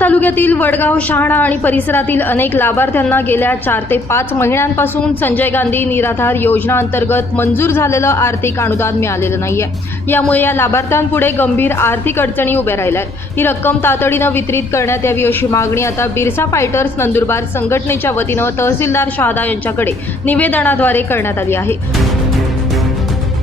तालुक्यातील वडगाव शहाणा आणि परिसरातील अनेक लाभार्थ्यांना गेल्या चार ते पाच महिन्यांपासून संजय गांधी निराधार योजना अंतर्गत मंजूर झालेलं आर्थिक अनुदान मिळालेलं नाहीये. यामुळे या लाभार्थ्यांपुढे गंभीर आर्थिक अडचणी उभ्या राहिल्या आहेत. ही रक्कम तातडीनं वितरित करण्यात यावी अशी मागणी आता बिरसा फायटर्स नंदुरबार संघटनेच्या वतीनं तहसीलदार शहादा यांच्याकडे निवेदनाद्वारे करण्यात आली आहे.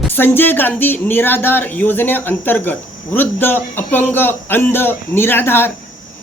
संजय गांधी निराधार योजनेअंतर्गत वृद्ध अपंग अंध निराधार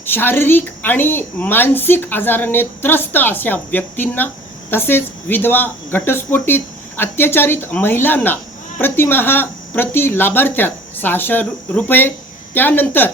शारीरिक आणि मानसिक आजाराने त्रस्त अशा व्यक्तींना तसेच विधवा घटस्फोटित अत्याचारित महिलांना प्रतिमाहा प्रति लाभार्थ्यात सहाशे रु- रुपये. त्यानंतर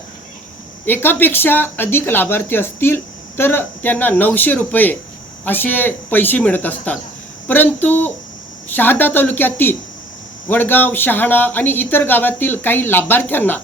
एकापेक्षा अधिक लाभार्थी असतील तर त्यांना नऊशे रुपये असे पैसे मिळत असतात. परंतु शहादा तालुक्यातील वडगाव शहाणा आणि इतर गावातील काही लाभार्थ्यांना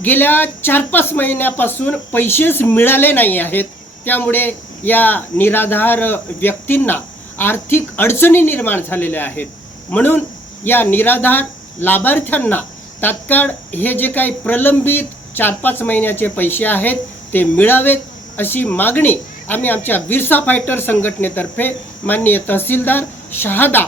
गेल्या चार पाच महिन्यापासून पैसेच मिळाले नाही आहेत. त्यामुळे या निराधार व्यक्तींना आर्थिक अडचणी निर्माण झालेल्या आहेत. म्हणून या निराधार लाभार्थ्यांना तात्काळ हे जे काही प्रलंबित चार पाच महिन्याचे पैसे आहेत ते मिळावेत अशी मागणी आम्ही आमच्या बिरसा फायटर संघटनेतर्फे माननीय तहसीलदार शहादा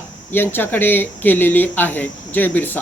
यांच्याकडे केलेली आहे. जय बिरसा.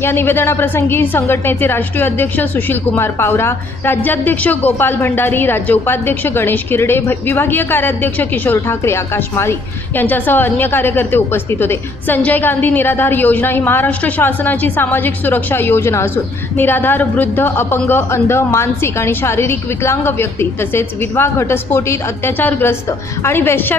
या निवेदनाप्रसंगी संघटनेचे राष्ट्रीय अध्यक्ष सुशील कुमार पावरा राज्याध्यक्ष गोपाल भंडारी राज्य उपाध्यक्ष गणेश खिरडे भ- विभागीय कार्याध्यक्ष किशोर ठाकरे आकाश माळी यांच्यासह अन्य कार्यकर्ते उपस्थित होते. संजय गांधी निराधार योजना ही महाराष्ट्र शासनाची सामाजिक सुरक्षा योजना असून निराधार वृद्ध अपंग अंध मानसिक आणि शारीरिक विकलांग व्यक्ती तसेच विधवा घटस्फोटित अत्याचारग्रस्त आणि वेश्या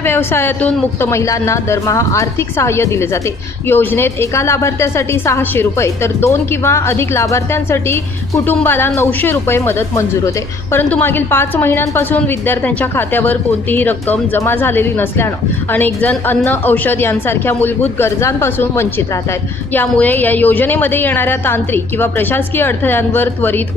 व्यवसायातून मुक्त महिलांना दरमहा आर्थिक सहाय्य दिले जाते. योजनेत एका लाभार्थ्यासाठी सहाशे रुपये तर दोन किंवा अधिक लाभार्थ्यांसाठी कुटुंबाला नऊशे रुपये मदत मंजूर होते. परंतु मागील पाच महिन्यांपासून विद्यार्थ्यांच्या खात्यावर कोणतीही रक्कम जमा झालेली नसल्यानं अनेक जण अन्न औषध यांसारख्या मूलभूत गरजांपासून वंचित राहत आहेत. यामुळे या योजनेमध्ये येणाऱ्या तांत्रिक किंवा प्रशासकीय अडथळ्यांवर त्वरित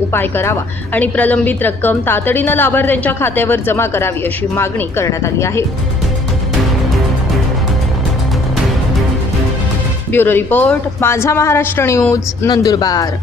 उपाय करावा आणि प्रलंबित रक्कम तातडीनं लाभार्थ्यांच्या खात्यावर जमा करावी अशी मागणी करण्यात आली आहे. ब्युरो रिपोर्ट माझा महाराष्ट्र न्यूज नंदुरबार.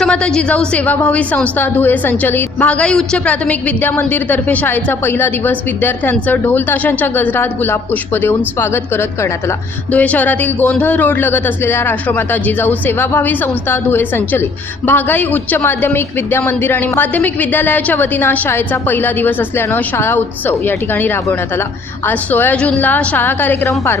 राष्ट्रमाता जिजाऊ सेवाभावी संस्था धुळे संचलित. भागाई उच्च प्राथमिक विद्या मंदिर तर्फे शाळेचा पहिला दिवस विद्यार्थ्यांचं ढोल ताशांच्या गजरात गुलाब पुष्प देऊन स्वागत करत करण्यात आला. धुळे शहरातील गोंधळ रोड लगत असलेल्या राष्ट्रमाता जिजाऊ सेवाभावी संस्था धुळे संचलित. भागाई उच्च माध्यमिक विद्या मंदिर आणि माध्यमिक विद्यालयाच्या वतीनं शाळेचा पहिला दिवस असल्यानं शाळा उत्सव या ठिकाणी राबवण्यात आला. आज सोळा जूनला शाळा कार्यक्रम पार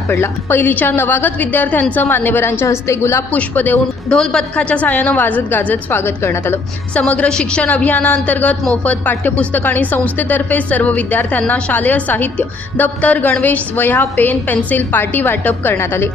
पडला. पहिलीच्या नवागत विद्यार्थ्यांचं मान्यवरांच्या हस्ते गुलाब पुष्प देऊन ढोल पथकाच्या साहाय्यानं वाजत गाजत स्वागत स्वागत करण्यात आलं. समग्र शिक्षण अभियानाअंतर्गत मोफत पाठ्यपुस्तक आणि संस्थेतर्फे सर्व विद्यार्थ्यांना शालेय साहित्य दप्तर गणवेश वह्या पेन पेन्सिल पाटी वाटप करण्यात आले.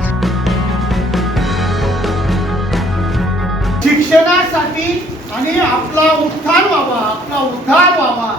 शिक्षणासाठी आणि आपला उत्थान व्हावा आपला उद्धार व्हावा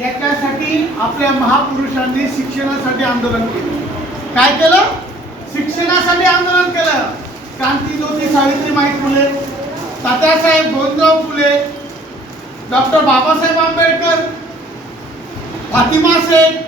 याच्यासाठी आपल्या महापुरुषांनी शिक्षणासाठी आंदोलन केलं. काय केलं? शिक्षणासाठी आंदोलन केलं. क्रांती क्रांतीज्योती सावित्रीबाई फुले तात्यासाहेब गोविंदराव फुले डॉक्टर बाबासाहेब आंबेडकर फातिमा शेख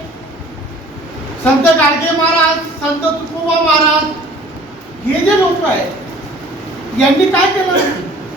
संत गाडगे महाराज संत तुकोबा महाराज हे जे लोक आहेत यांनी काय केलं?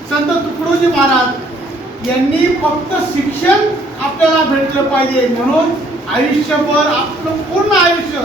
संत तुकडोजी महाराज यांनी फक्त शिक्षण आपल्याला भेटलं पाहिजे म्हणून आयुष्यभर आपलं पूर्ण आयुष्य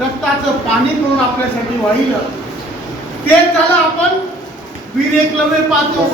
रक्ताचं पाणी करून आपल्यासाठी वाहिलं. तेच झालं आपण वीर एकलव्य पाहतो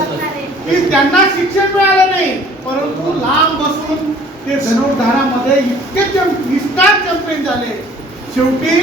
की त्यांना शिक्षण मिळालं नाही परंतु लांब बसून ते धनुर्धारामध्ये इतके चॅम- विस्तार चॅम्पियन झाले. शेवटी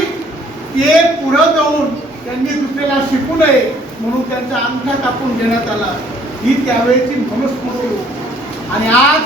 ते पुढं जाऊन त्यांनी दुसऱ्याला शिकू नये म्हणून त्यांचा अंगठा कापून घेण्यात आला. ही त्यावेळेची मनुस्मृती होती. आणि आज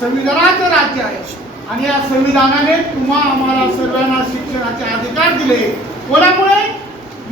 संविधानाचं राज्य आहे. आणि या संविधानाने तुम्हा आम्हाला सर्वांना शिक्षणाचे अधिकार दिले. कोणामुळे?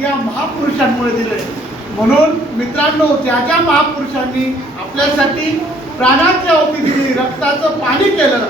या महापुरुषांमुळे दिले. म्हणून मित्रांनो ज्या ज्या महापुरुषांनी आपल्यासाठी प्राणाची आहुती दिली रक्ताचं पाणी केलं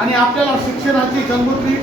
आणि आपल्याला शिक्षणाची गंगोत्री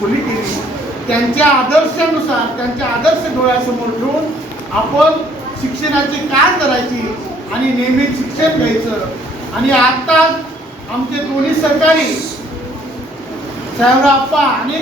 खुली केली त्यांच्या आदर्शानुसार त्यांच्या आदर्श डोळ्यासमोर ठेवून आपण शिक्षणाची काय करायची आणि नेहमी शिक्षण घ्यायचं. आणि आता आमचे दोन्ही सरकारी साहेबराप्पा आणि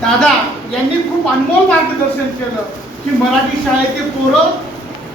दादा यांनी खूप अनमोल मार्गदर्शन केलं की मराठी शाळेचे पोरं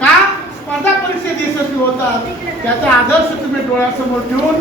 का? स्पर्धा परीक्षेत यशस्वी होतात त्याचा आदर्श तुम्ही डोळ्यासमोर ठेवून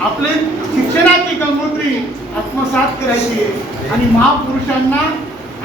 आपले शिक्षणाची गंगोत्री आत्मसात करायची आणि महापुरुषांना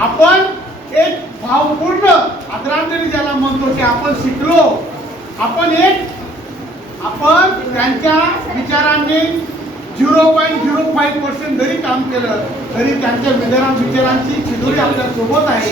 आपण एक भावपूर्ण आदरांजली ज्याला म्हणतो की आपण शिकलो. आपण एक आपण त्यांच्या विचारांनी zero point zero five percent जरी काम केलं तरी त्यांच्या विचारा विचारांची खिदोरी आपल्यासोबत आहे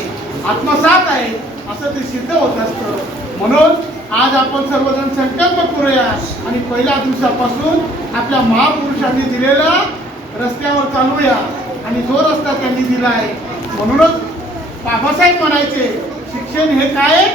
आत्मसात आहे असं ते सिद्ध होत असतं. म्हणून आज आपण सर्वजण संकल्प करूया. आणि पहिल्या दिवसापासून आपल्या महापुरुषांनी दिलेला रस्त्यावर चालूया. आणि जो रस्ता त्यांनी दिला आहे म्हणूनच बाबासाहेब म्हणायचे शिक्षण हे काय?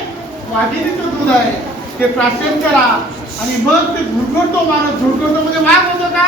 वाघिणीचं दूध आहे. ते प्राशन करा. आणि मग ते झुडगडतो माणूस झुडगडतो म्हणजे वाघ होतो का?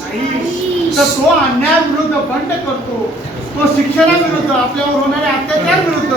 नाही. तर तो अन्यायाविरुद्ध बंड करतो. तो शिक्षणाविरुद्ध आपल्यावर होणारे अत्याचार विरुद्ध.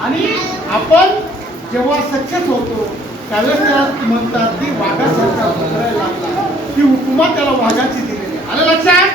आणि आपण जेव्हा सक्सेस होतो त्यावेळेस त्या म्हणतात की वाघासारखा करायला लागला. ती उपमा त्याला वाघाची दिलेली आलं लक्षात?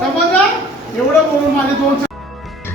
समजलं? एवढं बोलून माझे दोन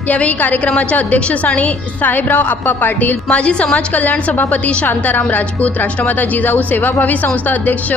यावेळी कार्यक्रमाच्या अध्यक्षस्थानी साहेबराव आप्पा पाटील माजी समाज कल्याण सभापती शांताराम राजपूत राष्ट्रमाता जिजाऊ सेवाभावी संस्था अध्यक्ष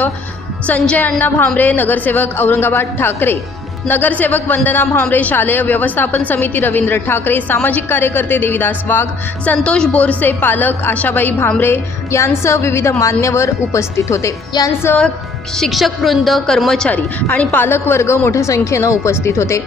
संजय अण्णा भांबरे नगरसेवक औरंगाबाद ठाकरे. नगरसेवक वंदना भांबरे शालेय व्यवस्थापन समिती रवींद्र ठाकरे सामाजिक कार्यकर्ते देविदास वाघ संतोष बोरसे पालक आशाबाई भांबरे यांसह विविध मान्यवर उपस्थित होते. यांसह शिक्षक वृंद कर्मचारी आणि पालक वर्ग मोठ्या संख्येनं उपस्थित होते.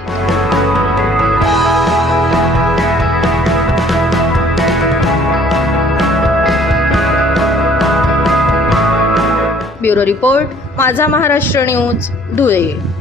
ब्युरो रिपोर्ट माझा महाराष्ट्र न्यूज धुळे.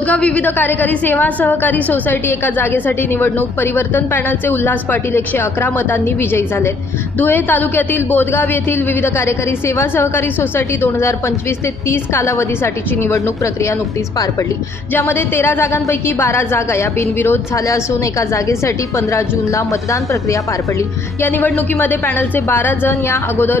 बोधगाव विविध कार्यकारी सेवा सहकारी सोसायटी एका जागेसाठी निवडणूक परिवर्तन पॅनलचे उल्हास पाटील एकशे अकरा मतांनी विजयी झालेत. धुळे तालुक्यातील बोदगाव येथील विविध कार्यकारी सेवा सहकारी सोसायटी दोन हजार पंचवीस ते तीस कालावधीसाठीची निवडणूक प्रक्रिया नुकतीच पार पडली. ज्यामध्ये तेरा जागांपैकी बारा जागा या बिनविरोध झाल्या असून एका जागेसाठी पंधरा जूनला मतदान प्रक्रिया पार पडली. या निवडणुकीमध्ये पॅनलचे बारा जण या अगोदर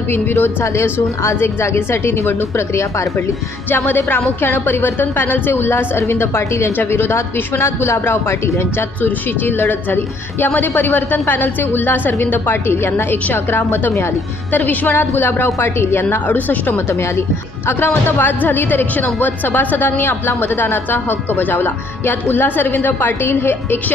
बिनविरोध झाले असून आज एक जागेसाठी निवडणूक प्रक्रिया पार पडली. ज्यामध्ये प्रामुख्यानं परिवर्तन पॅनलचे उल्हास अरविंद पाटील यांच्या विरोधात विश्वनाथ गुलाबराव पाटील यांच्यात चुरशीची लढत झाली. यामध्ये परिवर्तन पॅनलचे उल्हास अरविंद पाटील यांना एकशे अकरा मतं मिळाली. तर विश्वनाथ गुलाबराव पाटील यांना अडुसष्ट मतं मिळाली. अकरा मतं बाद झाली तर एकशे नव्वद सभासदांनी आपला मतदानाचा हक्क बजावला. यात उल्हास अरविंद पाटील हे एकशे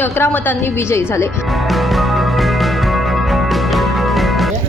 अकरा मतांनी विजयी झाले.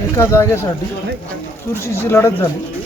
एका जागेसाठी चुरशीची लढत झाली.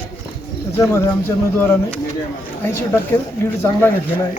त्याच्यामध्ये आमच्या उमेदवाराने ऐंशी टक्के लीड चांगला घेतलेला आहे.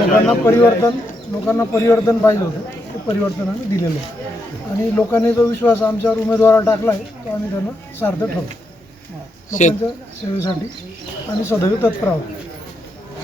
लोकांना परिवर्तन लोकांना परिवर्तन पाहिजे होतं. ते परिवर्तन आम्ही दिलेलं आहे. आणि लोकांनी जो विश्वास आमच्यावर उमेदवारावर टाकला आहे तो आम्ही त्यांना सार्थ ठरवू लोकांच्या सेवेसाठी आणि सदैव तत्पर आहोत.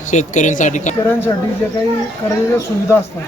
शेतकऱ्यांसाठी का? शेतकऱ्यांसाठी जे काही कर्जाच्या सुविधा असतात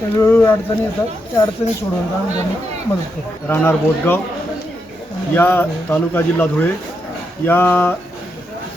त्या वेळोवेळी अडचणी येतात त्या अडचणी सोडवून आम्ही त्यांना मदत करू राहणार बोदगाव या तालुका जिल्हा धुळे या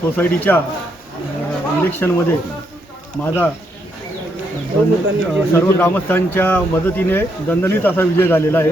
सोसायटीच्या इलेक्शनमध्ये माझा सर्व ग्रामस्थांच्या मदतीने दणदणीत असा विजय झालेला आहे.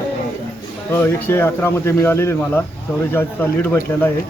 एकशे अकरा मते मिळालेले मला. चौवेचाळीसचा लीड भेटलेला आहे.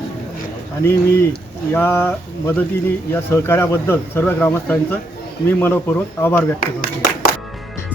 आणि मी या मदतीने या सहकार्याबद्दल सर्व ग्रामस्थांचं मी मनपूर्वक आभार व्यक्त करतो.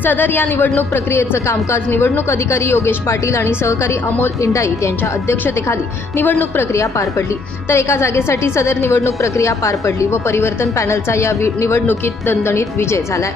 सदर या निवडणूक प्रक्रियेचं कामकाज निवडणूक अधिकारी योगेश पाटील आणि सहकारी अमोल इंडाईत यांच्या अध्यक्षतेखाली निवडणूक प्रक्रिया पार पडली. तर एका जागेसाठी सदर निवडणूक प्रक्रिया पार पडली व परिवर्तन पॅनलचा या निवडणुकीत दणदणीत विजय झालाय.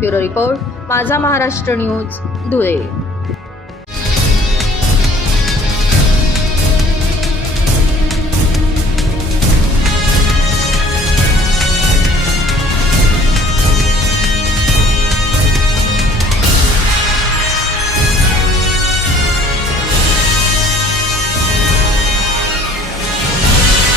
ब्युरो रिपोर्ट माझा Maharashtra news Dhule.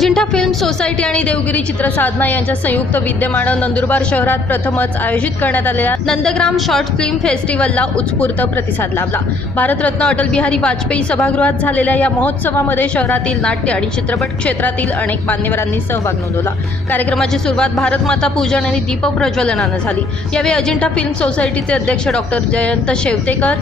Ajintha film society आणि देवगिरी चित्रसाधना यांच्या संयुक्त विद्यमानं नंदुरबार शहरात प्रथमच आयोजित करण्यात आलेल्या नंदग्राम शॉर्ट फिल्म फेस्टिवलला उत्स्फूर्त प्रतिसाद लाभला. भारतरत्न अटल बिहारी वाजपेयी सभागृहात झालेल्या या महोत्सवामध्ये शहरातील नाट्य आणि चित्रपट क्षेत्रातील अनेक मान्यवरांनी सहभाग नोंदवला. कार्यक्रमाची सुरुवात भारतमाता पूजन आणि दीपप्रज्वलनानं झाली. यावेळी अजिंठा फिल्म सोसायटीचे अध्यक्ष डॉक्टर जयंत शेवतेकर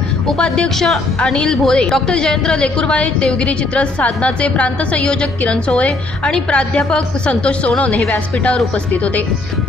उपाध्यक्ष अनिल भोरे डॉक्टर जयंत लेकुरवाळे देवगिरी चित्र साधनाचे प्रांत संयोजक किरण सोळे आणि प्राध्यापक संतोष सोनवणे हे व्यासपीठावर उपस्थित होते.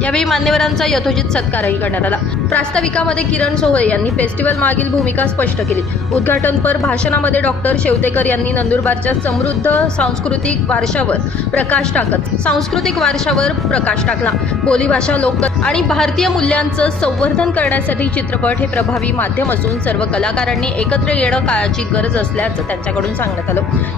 यावेळी मान्यवरांचा यथोचित सत्कारही करण्यात आला. प्रास्ताविकामध्ये किरण सोहळे यांनी फेस्टिवल मागील भूमिका स्पष्ट केली. उद्घाटनपर भाषणामध्ये डॉक्टर शेवतेकर यांनी नंदुरबारच्या समृद्ध सांस्कृतिक वारशावर प्रकाश टाकत सांस्कृतिक वारशावर प्रकाश टाकला. बोलीभाषा लोक आणि भारतीय मूल्यांचं संवर्धन करण्यासाठी चित्रपट हे प्रभावी माध्यम असून सर्व कलाकारांनी एकत्र येणं काळाची गरज असल्याचं त्यांच्याकडून सांगण्यात आलं.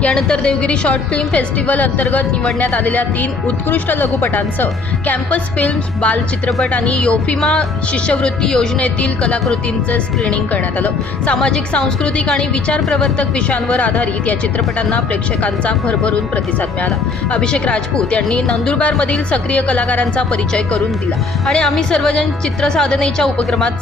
यानंतर देवगिरी शॉर्ट फिल्म फेस्टिवल अंतर्गत निवड निवडण्यात आलेल्या तीन उत्कृष्ट लघुपटांसह कॅम्पस फिल्म्स बाल चित्रपट आणि योफिमा शिष्यवृत्ती योजनेतील कलाकृतींचं स्क्रीनिंग करण्यात आलं. सामाजिक सांस्कृतिक आणि विचार प्रवर्तक विषयांवर आधारित या चित्रपटांना प्रेक्षकांचा भरभरून प्रतिसाद मिळाला. अभिषेक राजपूत यांनी नंदुरबारमधील सक्रिय कलाकारांचा परिचय करून दिला आणि आम्ही सर्वजण चित्रसाधनेच्या उपक्रमात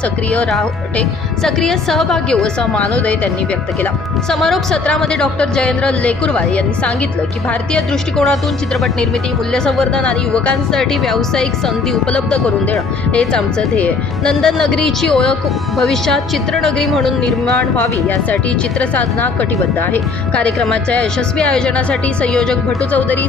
सक्रिय राहते सक्रिय सहभाग घेऊ असा मानोदय त्यांनी व्यक्त केला. समारोप सत्रामध्ये डॉक्टर जयेंद्र लेकुरवाल यांनी सांगितलं की भारतीय दृष्टिकोनातून चित्रपट निर्मिती मूल्यसंवर्धन आणि युवकांसाठी व्यावसायिक संधी उपलब्ध करून देणं हेच आमचं ध्येय. नंदन नगरीची ओळख भविष्यात चित्रनगरी म्हणून निर्माण व्हावी यासाठी चित्रसाधना कटिबद्ध आहे. कार्यक्रमाच्या यशस्वी आयोजनासाठी संयोजक भटू चौधरी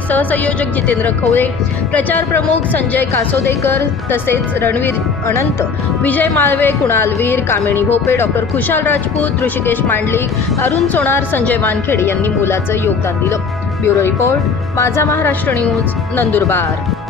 सहसंयोजक जितेंद्र खवळे प्रचार प्रमुख संजय कासोदेकर तसेच रणवीर अनंत विजय माळवे कुणाल वीर कामिणी भोपे डॉक्टर खुशाल राजपूत ऋषिकेश मांडलिक अरुण सोनार संजय वानखेडे यांनी मोलाचं योगदान दिलं. ब्युरो रिपोर्ट माझा महाराष्ट्र न्यूज नंदुरबार.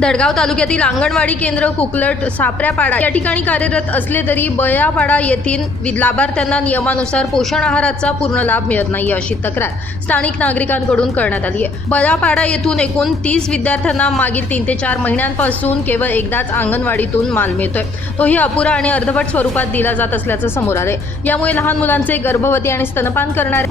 दडगाव तालुक्यातील अंगणवाडी केंद्र कुकलट सापऱ्यापाडा या ठिकाणी कार्यरत असले तरी बयापाडा येथील लाभार्थ्यांना नियमानुसार पोषण आहाराचा पूर्ण लाभ मिळत नाही अशी तक्रार स्थानिक नागरिकांकडून करण्यात आली आहे. बयापाडा येथून एकूण तीस विद्यार्थ्यांना मागील तीन ते चार महिन्यांपासून केवळ एकदाच अंगणवाडीतून माल मिळतोय. तोही अपुरा आणि अर्धवट स्वरूपात दिला जात असल्याचं समोर आलंय. यामुळे लहान मुलांचे गर्भवती आणि स्तनपान करणाऱ्या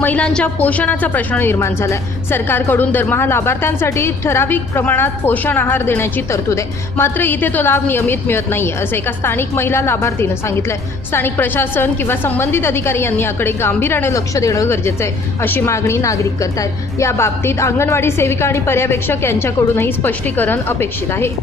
महिलांच्या पोषणाचा प्रश्न निर्माण झालाय. सरकारकडून दरमहा लाभार्थ्यांसाठी ठराविक प्रमाणात पोषण आहार देण्याची तरतूद आहे. मात्र इथे तो लाभ नियमित मिळत नाहीये असं एका स्थानिक महिला लाभार्थीनं सांगितलंय. स्थानिक प्रशासन किंवा संबंधित अधिकारी यांनी याकडे गांभीर्याने लक्ष देणं गरजेचं आहे अशी मागणी नागरिक करतायत. या बाबतीत अंगणवाडी सेविका आणि पर्यवेक्षक यांच्याकडूनही स्पष्टीकरण अपेक्षित आहे.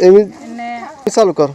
एमी चालू कर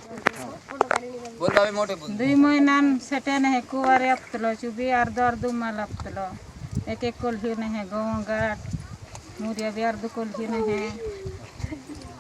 दुई महिनान सेटेन है कुवार हप्तलो चुबी अर्ध अर्ध माल हप्तलो एक एक कोल ही है गव गाट मुरिया भी अर्ध कोल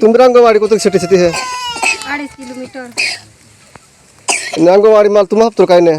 तुमरा आंगनबाड़ी को तो छोटी छोटी है अड़ीस किलोमीटर आंगनबाड़ी माल तुम हफ्तों का ने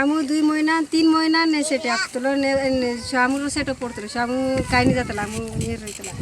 আমু দুই মহিনা তিন মহিনা নে সেটে আপতলো নে শামুলো সেটো পড়তলো শামু কাইনি যাতলা আমু নিয়ে রইতলা।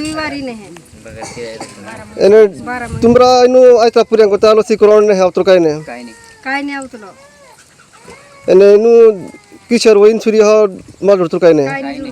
দুই বারি। নে এনে তোমরা ইনু আইতা পুরিয়াং করতে আলো সিকরণ নে আপতলো কাইনে? কাইনে। আপতলো এনে ইনু কিশোর ওইন ছুরি হ মাল ধরতলো কাইনে? কাইনে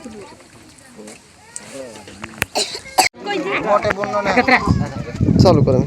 चालू करा.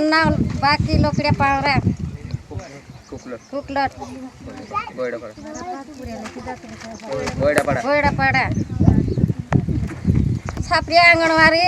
नाव बाकी लोकड्या पाळरा. कुकलट. गोयडापाडा छापरी अंगणवाडी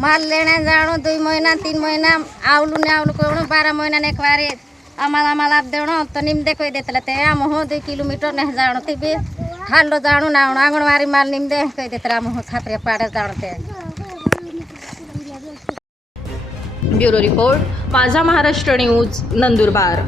माल लेण्या जाणं दुई महिना तीन महिना आवलू ने आवलू करून बारा महिन्याने एक वारी. आम्हाला आम्हाला देणं तर निमदे कोई देतला. ते आम हो दुई किलोमीटर नाही जाणं ते बी हाडलो जाणून आवणं. अंगणवारी माल निमदे कोई देतला आम हो छापऱ्या पाड्या जाणं ते. ब्युरो रिपोर्ट माझा महाराष्ट्र न्यूज नंदुरबार.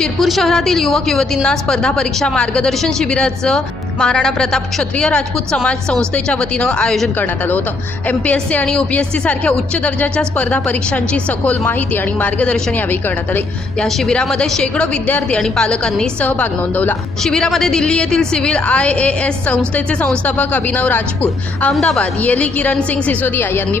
शिरपूर शहरातील युवक युवतींना स्पर्धा परीक्षा मार्गदर्शन शिबिराचं महाराणा प्रताप क्षत्रिय राजपूत समाज संस्थेच्या वतीनं आयोजन करण्यात आलं होतं. एम पी एस सी आणि यू पी एस सी सारख्या उच्च दर्जाच्या स्पर्धा परीक्षांची सखोल माहिती आणि मार्गदर्शन यावेळी करण्यात आले. या शिबिरामध्ये शेकडो विद्यार्थी आणि पालकांनी सहभाग नोंदवला. शिबिरामध्ये दिल्ली येथील सिव्हिल आय ए एस संस्थेचे संस्थापक अभिनव राजपूत अहमदाबाद येली किरण सिंग सिसोदिया यांनी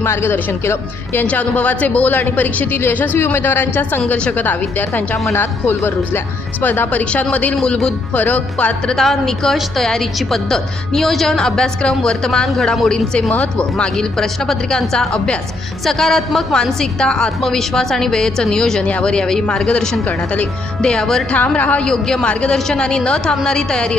मार्गदर्शन केलं. यांच्या अनुभवाचे बोल आणि परीक्षेतील यशस्वी उमेदवारांच्या संघर्ष कथा विद्यार्थ्यांच्या मनात खोलवर रुजल्या. स्पर्धा परीक्षांमधील मूलभूत फरक पात्रता निकष तयारी तयारीची पद्धत नियोजन अभ्यासक्रम वर्तमान घडामोडींचे महत्त्व मागील प्रश्नपत्रिकांचा अभ्यास सकारात्मक मानसिकता आत्मविश्वास आणि वेळेचं नियोजन यावर यावेळी मार्गदर्शन करण्यात आले. ध्येयावर ठाम राहा योग्य मार्गदर्शन आणि न थांबणारी तयारी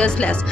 असल्यास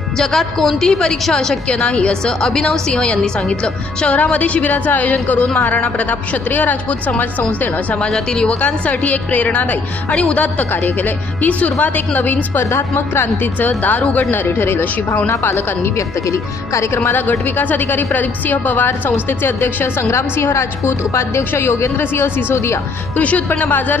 जगात कोणतीही परीक्षा अशक्य नाही असं अभिनव सिंह यांनी सांगितलं. शहरामध्ये शिबिराचं आयोजन करून महाराणा प्रताप क्षत्रिय राजपूत समाज संस्थेनं समाजातील युवकांसाठी एक प्रेरणादायी आणि उदात्त कार्य केले ही सुरुवात एक नवीन स्पर्धात्मक क्रांतीचं दार उघडणारी ठरेल अशी भावना पालकांनी व्यक्त केली. कार्यक्रमाला गट विकास अधिकारी प्रदीपसिंह पवार संस्थेचे अध्यक्ष संग्रामसिंह राजपूत उपाध्यक्ष योगेंद्रसिंह सिसोदिया कृषी उत्पन्न बाजार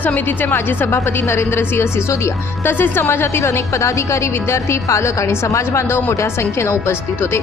समितीचे माजी सभापती नरेंद्रसिंह सिसोदिया तसेच समाजातील अनेक पदाधिकारी विद्यार्थी पालक आणि समाज बांधव मोठ्या संख्येनं उपस्थित होते.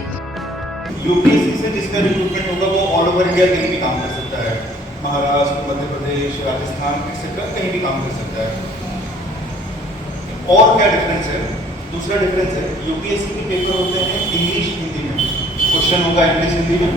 यूपीएससी से जिसका रिक्रूटमेंट होगा, वो ऑल ओवर इंडिया कहीं भी काम कर सकता है. महाराष्ट्र, मध्य प्रदेश, राजस्थान एक्सेट्रा कहीं भी काम कर सकता है. और क्या डिफरेंस है? दूसरा डिफरेंस है यूपीएससी के पेपर होते हैं इंग्लिश हिंदी में. क्वेश्चन होगा इंग्लिश हिंदी में.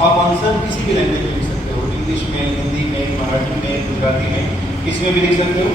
आप आंसर किसी भी लैंग्वेज में लिख सकते हो. इंग्लिश में हिंदी में मराठी में गुजराती में. किसमें भी लिख सकते हो?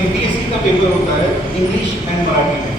एमपीएससी का पेपर होता है इंग्लिश एंड मराठी में.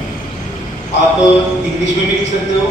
आप इंग्लिश में भी लिख सकते हो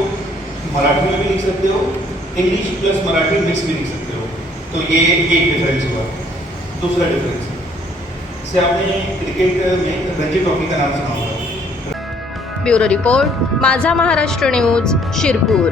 मराठी में भी लिख सकते हो इंग्लिश प्लस मराठी मिक्स भी लिख सकते हो। तो ये एक डिफरेंस हुआ। दूसरा डिफरेंस से आपने क्रिकेट में रणजी ट्रॉफी का नाम सुना होगा। ब्यूरो रिपोर्ट माझा महाराष्ट्र न्यूज शिरपूर।